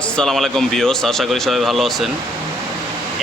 আসসালামু আলাইকুম বিওস আশা করি সবাই ভালো আছেন।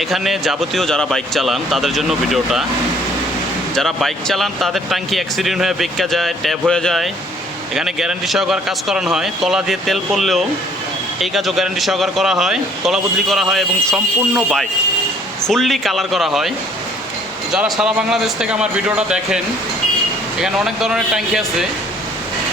এখানে যাবতীয় যারা বাইক চালান, তাদের জন্য ভিডিওটা। যারা বাইক চালান, তাদের ট্যাঙ্কি অ্যাক্সিডেন্ট হয়ে বেঁকা যায়, ট্যাপ হয়ে যায়। এখানে গ্যারান্টি সহকার কাজ করানো হয়। তলা দিয়ে তেল পড়লেও এই কাজও গ্যারান্টি সহকার করা হয়। তলা বদলি করা হয় এবং সম্পূর্ণ বাইক ফুললি কালার করা হয়। যারা সারা বাংলাদেশ থেকে আমার ভিডিওটা দেখেন, এখানে অনেক ধরনের ট্যাঙ্কি আছে।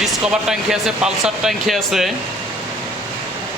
ডিসকভার ট্যাঙ্কি আছে, পালসার ট্যাঙ্কি আছে।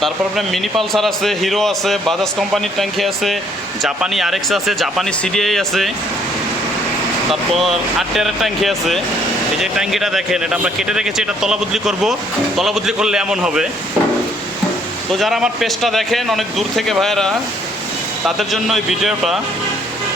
তারপর আপনার মিনি পালসার আছে, হিরো আছে, বাজাজ কোম্পানির ট্যাঙ্কি আছে, জাপানি আরএক্স আছে, জাপানি সিডিআই আছে। তারপর আটটিয়ারের ট্যাঙ্কি আছে। এই যে ট্যাঙ্কিটা দেখেন, এটা আমরা কেটে রেখেছি, এটা তলা বদলি করব। তলা বদলি করলে এমন হবে। তো যারা আমার পেজটা দেখেন, অনেক দূর থেকে ভাইয়েরা, তাদের জন্য এই ভিডিওটা।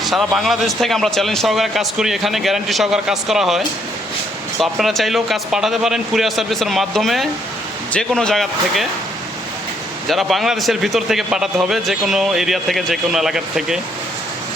সারা বাংলাদেশ থেকে আমরা চ্যালেঞ্জ সহকারে কাজ করি, এখানে গ্যারান্টি সহকারে কাজ করা হয়। তো আপনারা চাইলেও কাজ পাঠাতে পারেন কুরিয়ার সার্ভিসের মাধ্যমে যে কোনো জায়গার থেকে। যারা বাংলাদেশের ভিতর থেকে পাঠাতে হবে, যে কোনো এরিয়া থেকে, যে কোনো এলাকার থেকে,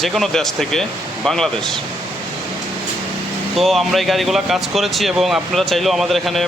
যে কোনো দেশ থেকে, বাংলাদেশ। তো আমরা এই গাড়িগুলো কাজ করেছি এবং আপনারা চাইলেও আমাদের এখানে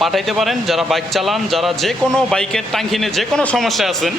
পাঠাইতে পারেন। যারা বাইক চালান, যারা যে কোনো বাইকের ট্যাঙ্কি নিয়ে যে কোনো সমস্যায় আছেন,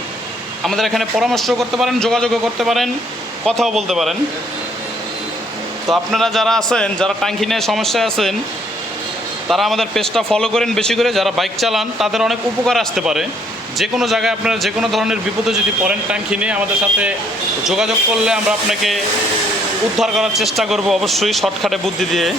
আমাদের এখানে পরামর্শ করতে পারেন, যোগাযোগও করতে পারেন, কথাও বলতে পারেন। তো আপনারা যারা আছেন, যারা ট্যাঙ্কি নিয়ে সমস্যায় আছেন, তারা আমাদের পেজটা ফলো করেন বেশি করে। যারা বাইক চালান, তাদের অনেক উপকার আসতে পারে। যে কোনো জায়গায় আপনারা যে কোনো ধরনের বিপদে যদি পড়েন ট্যাঙ্কি নিয়ে আমাদের সাথে যোগাযোগ করলে আমরা আপনাকে উদ্ধার করার চেষ্টা করব অবশ্যই শর্টকাটে বুদ্ধি দিয়ে।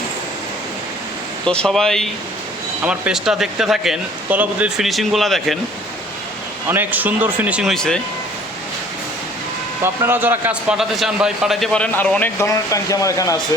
তো সবাই আমার পেজটা দেখতে থাকেন তলাবুদ্দির ফিনিশিংগুলো দেখেন। অনেক সুন্দর ফিনিশিং হয়েছে তো আপনারা যারা কাজ পাঠাতে চান ভাই, পাঠাইতে পারেন। আর অনেক ধরনের ট্যাঙ্কি আমার এখানে আছে।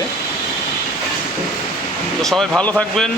তো সবাই ভালো থাকবেন,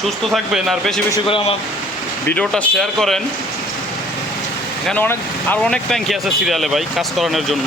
সুস্থ থাকবেন, আর বেশি বেশি করে আমার ভিডিওটা শেয়ার করেন। এখানে অনেক, আর অনেক ট্যাঙ্কি আছে সিরিয়ালে ভাই, কাজ করানোর জন্য।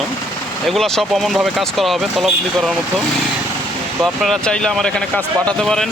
এগুলো সব অমনভাবে কাজ করা হবে তলবদি করার মতো। তো আপনারা চাইলে আমার এখানে কাজ পাঠাতে পারেন।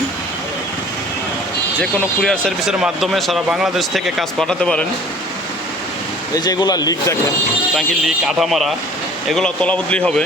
যে কোনো কুরিয়ার সার্ভিসের মাধ্যমে সারা বাংলাদেশ থেকে কাজ পাঠাতে পারেন। এই যে এগুলা লিক দেখেন ট্যাঙ্কি লিক আঠা মারা এগুলো তলাবদলি হবে।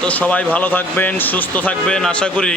তো সবাই ভালো থাকবেন, সুস্থ থাকবেন, আশা করি।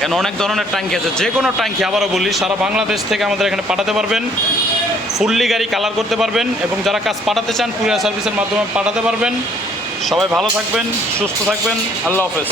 কেন অনেক ধরনের ট্যাঙ্কি আছে, যে কোনো ট্যাঙ্কি আবারও বলি, সারা বাংলাদেশ থেকে আমাদের এখানে পাঠাতে পারবেন, ফুললি গাড়ি কালার করতে পারবেন, এবং যারা কাজ পাঠাতে চান, কুরিয়ার সার্ভিসের মাধ্যমে পাঠাতে পারবেন। সবাই ভালো থাকবেন, সুস্থ থাকবেন, আল্লাহ হাফেজ।